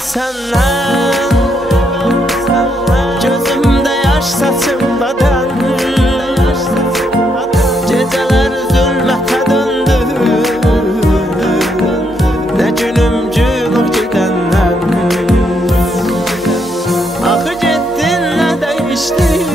senden. Gözümde yaş saçımdadan Geceler zulmete döndü. Ne günüm gün o gidenden Ahı gittin ne değişti.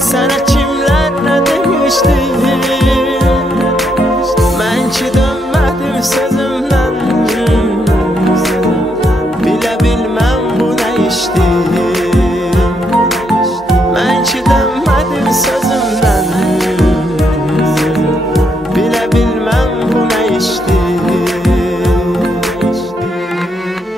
Sana kimler ne demişti Ben ki dönmedim sözümden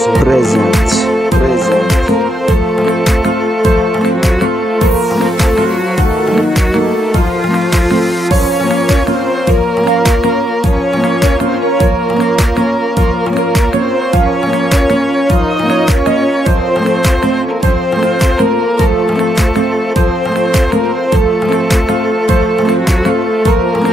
Present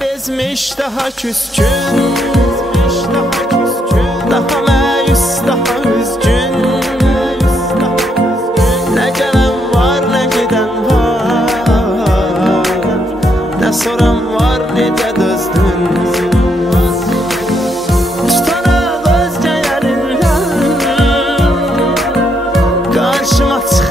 bezmiş daha küskün. Daha məyus, daha üzgün. Nə gələn var, nə gedən var. Nə soran